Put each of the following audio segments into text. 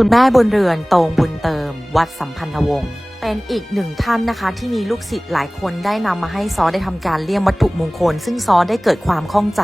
คุณแม่บุญเรือนโตงบุญเติม วัดสัมพันธวงศ์เป็นอีกหนึ่งท่านนะคะ ที่มีลูกศิษย์หลายคนได้นำมาให้ซอได้ทำการเลี่ยมวัตถุมงคล ซึ่งซอได้เกิดความข้องใจ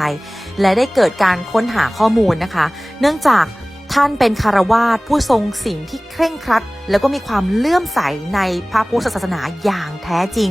และได้เกิดการค้นหาข้อมูลนะคะ เนื่องจากท่านเป็นคารวาสผู้ทรงศีลที่เคร่งครัด แล้วก็มีความเลื่อมใสในพระพุทธศาสนาอย่างแท้จริง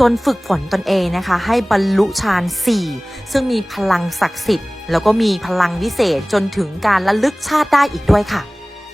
จนฝึกฝนตนเองนะคะ ให้บรรลุฌานสี่ซึ่งมีพลังศักดิ์สิทธิ์ แล้วก็มีพลังวิเศษจนถึงการระลึกชาติได้อีกด้วยค่ะ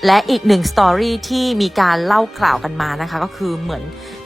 และอีกหนึ่งสตอรี่ที่มีการเล่ากล่าวกันมานะคะ ก็คือเหมือน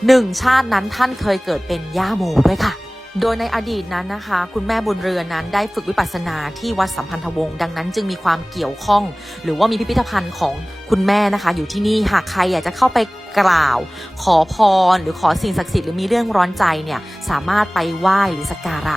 หนึ่งชาตินั้นท่านเคยเกิดเป็นย่าโมด้วยค่ะ โดยในอดีตนั้นนะคะ คุณแม่บุญเรือนนั้นได้ฝึกวิปัสสนาที่วัดสัมพันธวงศ์ดังนั้นจึงมีความเกี่ยวข้อง หรือว่ามีพิพิธภัณฑ์ของคุณแม่นะคะ อยู่ที่นี่หากใครอยากจะเข้าไปกล่าว ขอพร หรือขอสิ่งศักดิ์สิทธิ์หรือมีเรื่องร้อนใจเนี่ยสามารถไปไหว้หรือสักการะ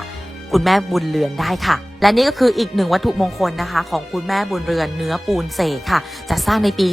คุณแม่บุญเรือนได้ค่ะ และนี่ก็คืออีกหนึ่งวัตถุมงคลนะคะ ของคุณแม่บุญเรือนเนื้อปูนเสกค่ะ จะสร้างในปี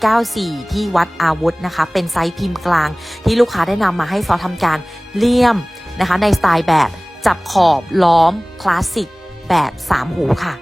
2494 ที่วัดอาวุธนะคะ เป็นไซส์พิมพ์กลาง ที่ลูกค้าได้นำมาให้ซอทำการเลี่ยมนะคะ ในสไตล์แบบจับขอบล้อมคลาสสิกแบบ 3 หูค่ะ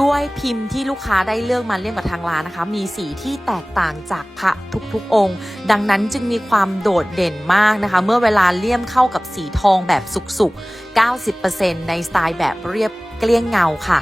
ด้วยพิมพ์ที่ลูกค้าได้เลือกมาเลี่ยมกับทางร้านนะคะ มีสีที่แตกต่างจากพระทุกๆองค์ ดังนั้นจึงมีความโดดเด่นมากนะคะ เมื่อเวลาเลี่ยมเข้ากับสีทองแบบสุกๆ 90%ในสไตล์แบบเรียบเกลี้ยงเงาค่ะ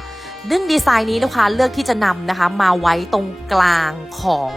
ดึงดีไซน์นี้ลูกค้าเลือกที่จะนำนะคะ มาไว้ตรงกลางของ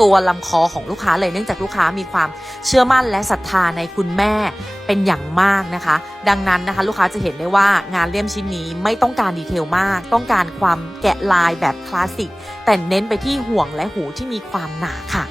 ตัวลำคอของลูกค้าเลยเนื่องจากลูกค้ามีความเชื่อมั่นและศรัทธาในคุณแม่เป็นอย่างมากนะคะ ดังนั้นนะคะลูกค้าจะเห็นได้ว่างานเลี่ยมชิ้นนี้ไม่ต้องการดีเทลมาก ต้องการความแกะลายแบบคลาสสิก แต่เน้นไปที่ห่วงและหูที่มีความหนาค่ะ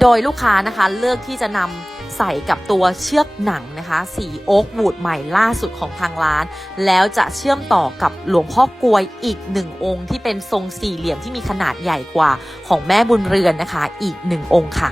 โดยลูกค้านะคะเลือกที่จะนำ ใส่กับตัวเชือกหนังนะคะ สีโอ๊กวูดใหม่ล่าสุดของทางร้าน แล้วจะเชื่อมต่อกับหลวงพ่อกลวยอีกหนึ่งองค์ที่เป็นทรงสี่เหลี่ยมที่มีขนาดใหญ่กว่าของแม่บุญเรือนนะคะ อีกหนึ่งองค์ค่ะ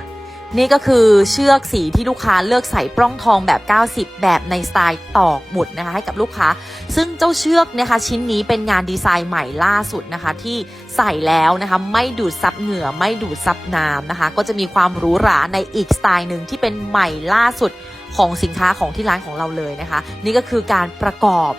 นี่ก็คือเชือกสีที่ลูกค้าเลือกใส่ปล้องทองแบบ 90 แบบในสไตล์ตอกหมุดนะคะให้กับลูกค้า ซึ่งเจ้าเชือกนะคะชิ้นนี้เป็นงานดีไซน์ใหม่ล่าสุดนะคะ ที่ใส่แล้วนะคะไม่ดูดซับเหงื่อไม่ดูดซับน้ำนะคะ ก็จะมีความหรูหราในอีกสไตล์หนึ่งที่เป็นใหม่ล่าสุดของสินค้าของที่ร้านของเราเลยนะคะ นี่ก็คือการประกอบ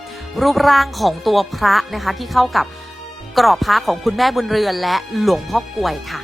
รูปร่างของตัวพระนะคะที่เข้ากับกรอบพระของคุณแม่บุญเรือนและหลวงพ่อกลวยค่ะ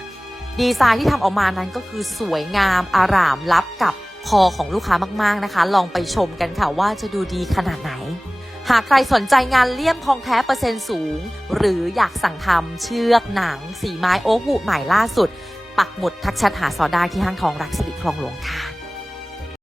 ดีไซน์ที่ทำออกมานั้นก็คือสวยงามอารามรับกับคอของลูกค้ามาก ๆนะคะ ลองไปชมกันค่ะว่าจะดูดีขนาดไหน หากใครสนใจงานเลี่ยมทองแท้เปอร์เซ็นต์สูง หรืออยากสั่งทำเชือกหนัง สีไม้โอ๊กบุใหม่ล่าสุด ปักหมุดทักชัดหาซอได้ที่ห้างทองรักสิริคลองหลวงค่ะ